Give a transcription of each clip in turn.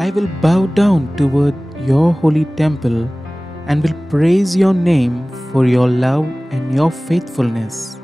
I will bow down toward your holy temple and will praise your name for your love and your faithfulness.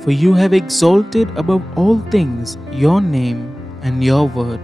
For you have exalted above all things your name and your word.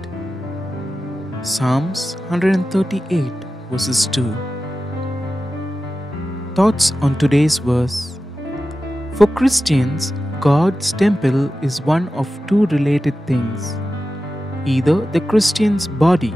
Psalms 138 verses 2. Thoughts on today's verse. For Christians, God's temple is one of two related things either the Christian's body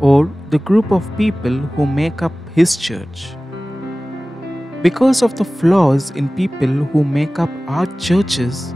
or the group of people who make up his church. Because of the flaws in people who make up our churches,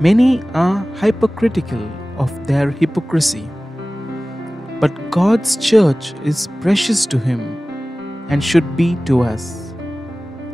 many are hypercritical of their hypocrisy. But God's church is precious to Him and should be to us.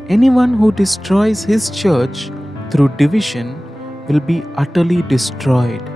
Anyone who destroys His church through division will be utterly destroyed.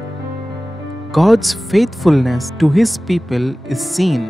God's faithfulness to His people is seen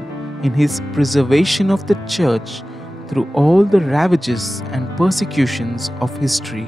in His preservation of the church through all the ravages and persecutions of history,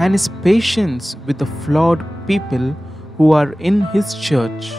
and His patience with the flawed people who are in His church.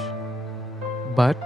But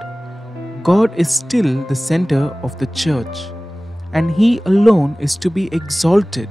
God is still the center of the church, and He alone is to be exalted.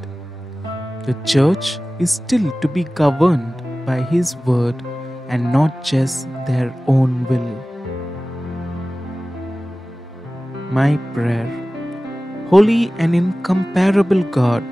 The church is still to be governed by His word and not just their own will. My prayer Holy and incomparable God,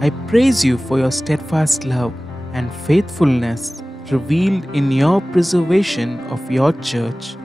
I praise you for your steadfast love and faithfulness revealed in your preservation of your church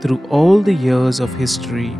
through all the years of history.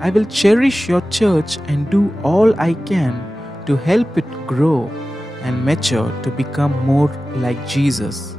I will cherish your church and do all I can to help it grow and mature to become more like Jesus.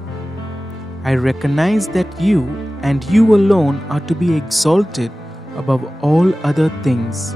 I recognize that you and you alone are to be exalted above all other things,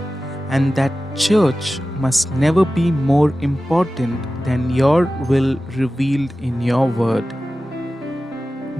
and that church must never be more important than your will revealed in your word.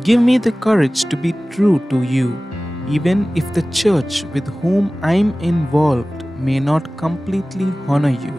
Give me the courage to be true to you, even if the church with whom I am involved may not completely honor you.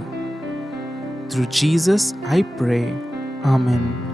Through Jesus I pray. Amen.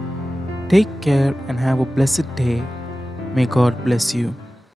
Take care and have a blessed day. May God bless you.